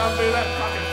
I'll be that fucking.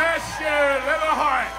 Sebastian Leatherheart.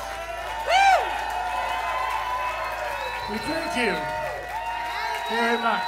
We thank you very much.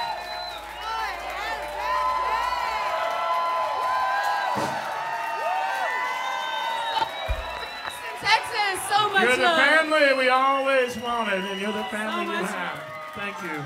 Texas, so much You're the love. family we always wanted, and you're the family you much. have. Thank you.